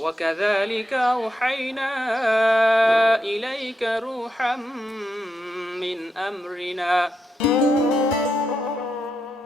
وكذلك أوحينا إليك روحا من أمرنا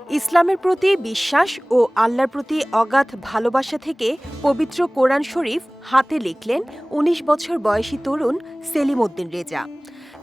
ইসলামের প্রতি বিশ্বাস ও আল্লাহর প্রতি অগাধ ভালোবাসা থেকে পবিত্র কোরআন শরীফ হাতে লিখলেন ১৯ বছর বয়সী তরুণ সেলিম উদ্দিন রেজা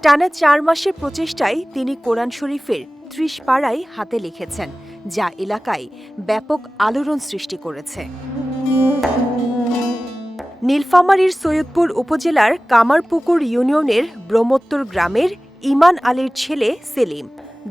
টানা চার মাসের প্রচেষ্টায় তিনি কোরআন শরীফের ত্রিশ পাড়ায় হাতে লিখেছেন যা এলাকায় ব্যাপক আলোড়ন সৃষ্টি করেছে নীলফামারীর সৈয়দপুর উপজেলার কামারপুকুর ইউনিয়নের ব্রহ্মোত্তর গ্রামের ইমান আলীর ছেলে সেলিম।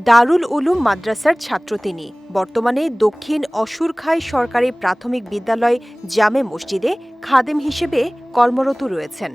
দারুল উলুম মাদ্রাসার ছাত্র তিনি। বর্তমানে দক্ষিণ অসুরখাই সরকারি প্রাথমিক বিদ্যালয় জামে মসজিদে খাদেম হিসেবে কর্মরত রয়েছেন।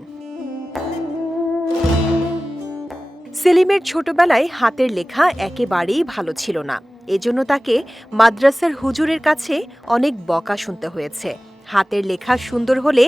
সেলিমের ছোটবেলায় হাতের লেখা একেবারেই ভালো ছিল না। এজন্য তাকে মাদ্রাসার হুজুরের কাছে অনেক বকা শুনতে হয়েছে। হাতের লেখা সুন্দর হলে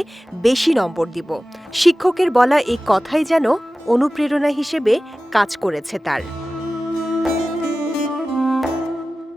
বেশি নম্বর দিব। শিক্ষকের বলা এই কথাই যেন অনুপ্রেরণা হিসেবে কাজ করেছে তার।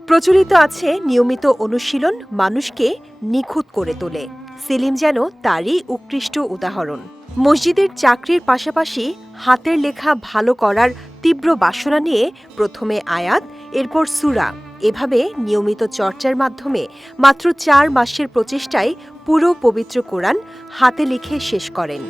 প্রচলিত আছে নিয়মিত অনুশীলন মানুষকে নিখুঁত করে তোলে। সেলিম যেন তারই উৎকৃষ্ট উদাহরণ। মসজিদের চাকরির পাশাপাশি হাতের লেখা ভালো করার তীব্র বাসনা নিয়ে প্রথমে আয়াত এরপর সুরা। এভাবে নিয়মিত চর্চার মাধ্যমে মাত্র চার মাসের প্রচেষ্টায় পুরো পবিত্র কোরআন হাতে লিখে শেষ করেন।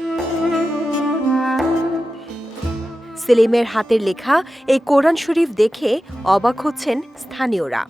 সেলিমের হাতের লেখা এই কোরআন শরীফ দেখে অবাক হচ্ছেন স্থানীয়রা।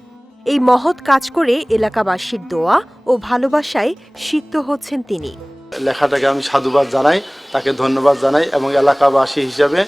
এই মহৎ কাজ করে এলাকাবাসীর দোয়া ও ভালোবাসায় সিক্ত হচ্ছেন তিনি। লেখাটাকে আমি সাধুবাদ জানাই, তাকে ধন্যবাদ জানাই এবং এলাকাবাসী হিসাবে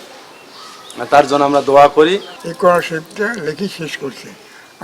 তার জন্য আমরা দোয়া করি। এই কোরআন শরীফটা লেখি শেষ করছে।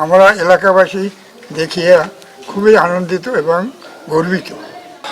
আমরা এলাকাবাসী দেখিয়ে খুবই আনন্দিত এবং গর্বিত।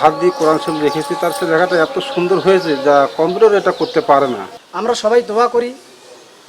হাত দিয়ে কোরআন শরীফ রেখেছি তার সে লেখাটা এত সুন্দর হয়েছে যা কম্পিউটার এটা করতে পারে না। আমরা সবাই দোয়া করি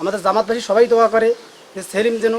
আমাদের জামাতবাসী সবাই দোয়া করে যে সেলিম যেন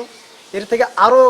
এর থেকে আরও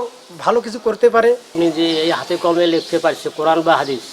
ভালো কিছু করতে পারে। আপনি যে এই হাতে কলমে লিখতে পারছে কোরআন বা হাদিস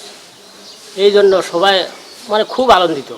এই জন্য সবাই মানে খুব আনন্দিত।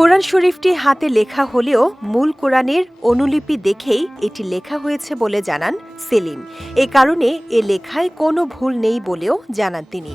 কোরআন শরীফটি হাতে লেখা হলেও মূল কোরআনের অনুলিপি দেখেই এটি লেখা হয়েছে বলে জানান সেলিম। এ কারণে এ লেখায় কোনো ভুল নেই বলেও জানান তিনি।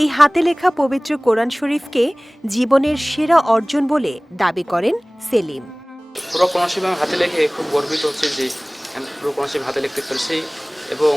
এই হাতে লেখা পবিত্র কোরআন শরীফকে জীবনের সেরা অর্জন বলে দাবি করেন সেলিম। পুরো কোনশিপ আমি হাতে লেখে খুব গর্বিত হচ্ছে যে আমি পুরো কোনশিপ হাতে লিখতে পেরেছি এবং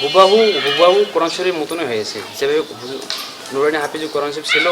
হুবাহু হুবাহু কোরআন শরীফ মতনই হয়েছে। যেভাবে নুরানি হাফিজু কোরআন শরীফ ছিল,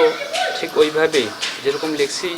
ঠিক ওইভাবেই যেরকম লিখছি,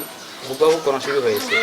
হুবাহু শরীফ হয়েছে।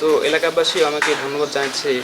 তো এলাকাবাসী আমাকে ধন্যবাদ জানাচ্ছে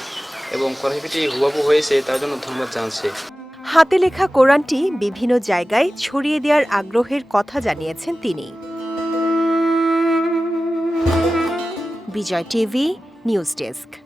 এবং শরীফটি হুবাহু হয়েছে, তার জন্য ধন্যবাদ জানাচ্ছে। হাতে লেখা কোরআনটি বিভিন্ন জায়গায় ছড়িয়ে দেওয়ার আগ্রহের কথা জানিয়েছেন তিনি। Vijay TV, news desk.